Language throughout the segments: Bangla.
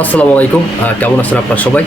আসসালামু আলাইকুম। কেমন আছেন আপনার সবাই?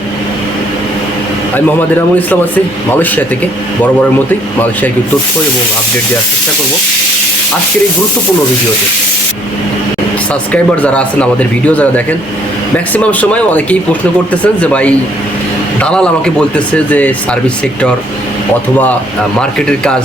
আমি মোহাম্মদ ইনামুল ইসলাম আছি মালয়েশিয়া থেকে। বড় বড়ের মতোই মালয়েশিয়াকে তথ্য এবং আপডেট দেওয়ার চেষ্টা করব। আজকের এই গুরুত্বপূর্ণ ভিডিওতে সাবস্ক্রাইবার যারা আছেন, আমাদের ভিডিও যারা দেখেন ম্যাক্সিমাম সময় অনেকেই প্রশ্ন করতেছেন যে, ভাই, দালাল আমাকে বলতেছে যে সার্ভিস সেক্টর অথবা মার্কেটের কাজ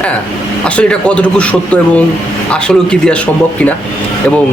হ্যাঁ আসলে এটা কতটুকু সত্য এবং আসলেও কি দেওয়া সম্ভব কিনা? এবং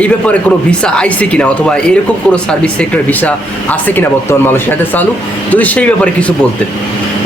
এই ব্যাপারে কোনো ভিসা আইছে কিনা অথবা এরকম কোনো সার্ভিস সেক্টরের ভিসা আছে কিনা বর্তমান মালয়েশিয়াতে চালু? যদি সেই ব্যাপারে কিছু বলতেন।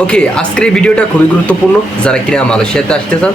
ওকে আজকের এই ভিডিওটা খুবই গুরুত্বপূর্ণ। যারা কিনা মালয়েশিয়াতে আসতে চান,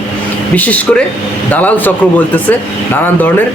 বিশেষ করে দালাল চক্র বলতেছে নানান ধরনের,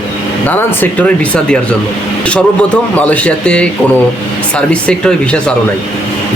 নানান সেক্টরের ভিসা দেওয়ার জন্য। সর্বপ্রথম মালয়েশিয়াতে কোনো সার্ভিস সেক্টরের ভিসা চালু নাই।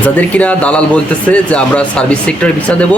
যাদের কিনা দালাল বলতেছে যে আমরা সার্ভিস সেক্টরের ভিসা দেব,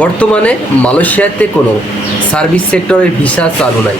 বর্তমানে মালয়েশিয়াতে কোনো সার্ভিস সেক্টরের ভিসা চালু নাই।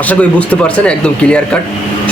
আশা করি বুঝতে পারছেন, একদম ক্লিয়ার কাট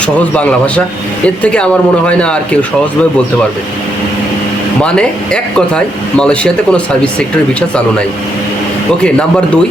সহজ বাংলা ভাষা। এর থেকে আমার মনে হয় না আর কেউ সহজভাবে বলতে পারবে। মানে এক কথায়, মালয়েশিয়াতে কোনো সার্ভিস সেক্টরের ভিসা চালু নাই। ওকে নাম্বার দুই,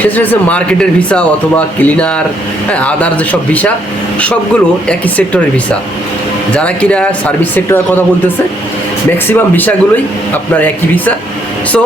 সেটা হচ্ছে মার্কেটের ভিসা অথবা ক্লিনার হ্যাঁ আদার যেসব ভিসা সবগুলো একই সেক্টরের ভিসা যারা কিনা সার্ভিস সেক্টরের কথা বলতেছে ম্যাক্সিমাম ভিসাগুলোই আপনার একই ভিসা সো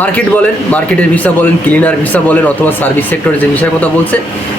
মার্কেট বলেন, মার্কেটের ভিসা বলেন, ক্লিনার ভিসা বলেন, অথবা সার্ভিস সেক্টরের যে ভিসার কথা বলছে,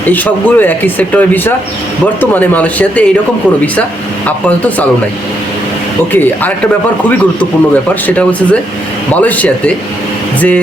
এই সবগুলো একই সেক্টরের ভিসা। বর্তমানে মালয়েশিয়াতে এইরকম কোনো ভিসা আপাতত চালু নাই। ওকে, আরেকটা ব্যাপার খুবই গুরুত্বপূর্ণ ব্যাপার, সেটা হচ্ছে যে মালয়েশিয়াতে যে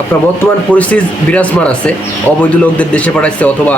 আপনার বর্তমান পরিস্থিতি বিরাজমান আছে, অবৈধ লোকদের দেশে পাঠাচ্ছে অথবা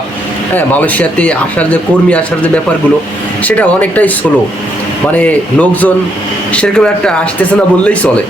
হ্যাঁ মালয়েশিয়াতে আসার যে কর্মী আসার যে ব্যাপারগুলো, সেটা অনেকটাই স্লো মানে লোকজন সেরকম একটা আসতেছে না বললেই চলে।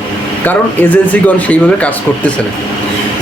কারণ এজেন্সিগণ সেইভাবে কাজ করতেছে না।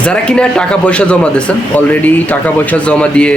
যারা কিনা টাকা পয়সা জমা দিয়েছেন অলরেডি টাকা পয়সা জমা দিয়ে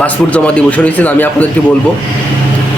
পাসপোর্ট জমা দিয়ে বসে রয়েছেন, আমি আপনাদেরকে বলব,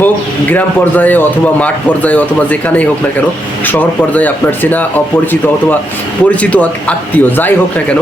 হোক গ্রাম পর্যায়ে অথবা মাঠ পর্যায়ে অথবা যেখানেই হোক না কেন, শহর পর্যায়ে আপনার চেনা, অপরিচিত অথবা পরিচিত আত্মীয় যাই হোক না কেন,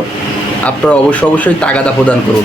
আপনারা অবশ্যই অবশ্যই তাগাদা প্রদান করুন।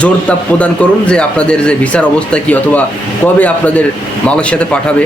জোর তাপ প্রদান করুন যে আপনাদের যে ভিসার অবস্থা কি অথবা কবে আপনাদের মালয়েশিয়াতে পাঠাবে।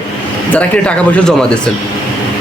যারা কিনা টাকা পয়সা জমা দিয়েছেন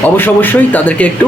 অবশ্য অবশ্যই তাদেরকে একটু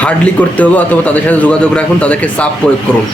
হার্ডলি করতে হবে অথবা তাদের সাথে যোগাযোগ রাখুন, তাদেরকে চাপ প্রয়োগ করুন।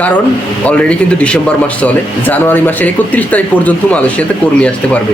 কারণ অলরেডি কিন্তু ডিসেম্বর মাস চলে, জানুয়ারি মাসের একত্রিশ তারিখ পর্যন্ত মালয়েশিয়াতে কর্মী আসতে পারবে।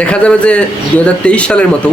দেখা যাবে যে দু হাজার তেইশ সালের মতো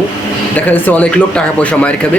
দেখা যাচ্ছে অনেক লোক টাকা পয়সা মায়ের খাবে।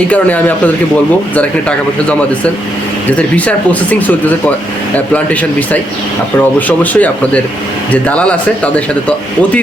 এই কারণে আমি আপনাদেরকে বলব, যারা এখানে টাকা পয়সা জমা দিচ্ছেন যাদের ভিসার প্রসেসিং চলতেছে প্লান্টেশন ভিসায় আপনারা অবশ্যই অবশ্যই আপনাদের যে দালাল আছে, তাদের সাথে তো অতি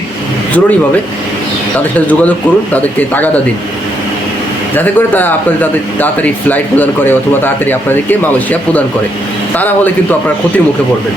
জরুরিভাবে তাদের সাথে যোগাযোগ করুন, তাদেরকে তাগাদা দিন। যাতে করে তারা আপনাদের তাদের তাড়াতাড়ি ফ্লাইট প্রদান করে অথবা তাড়াতাড়ি আপনাদেরকে মালয়েশিয়া প্রদান করে। তা না হলে কিন্তু আপনারা ক্ষতির মুখে পড়বেন।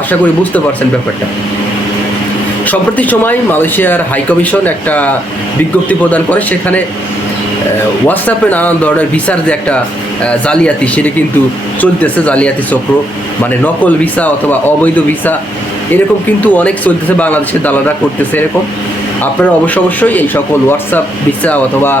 আশা করি বুঝতে পারছেন ব্যাপারটা। সম্প্রতি সময় মালয়েশিয়ার হাই কমিশন একটা বিজ্ঞপ্তি প্রদান করে, সেখানে হোয়াটসঅ্যাপে নানান ধরনের ভিসার যে একটা জালিয়াতি, সেটা কিন্তু চলতেছে, জালিয়াতি চক্র মানে নকল ভিসা অথবা অবৈধ ভিসা এরকম কিন্তু অনেক চলতেছে, বাংলাদেশের দালালরা করতেছে এরকম। আপনারা অবশ্য অবশ্যই এই সকল হোয়াটসঅ্যাপ ভিসা অথবা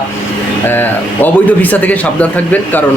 অবৈধ ভিসা থেকে সাবধান থাকবেন, কারণ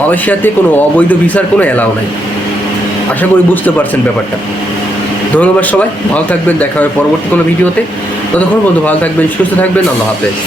মালয়েশিয়াতে কোনো অবৈধ ভিসার কোনো অ্যালাউ নাই। আশা করি বুঝতে পারছেন ব্যাপারটা। ধন্যবাদ সবাই, ভালো থাকবেন, দেখা হবে পরবর্তী কোনো ভিডিওতে। ততক্ষণ বন্ধু, ভালো থাকবেন, সুস্থ থাকবেন, আল্লাহ হাফেজ।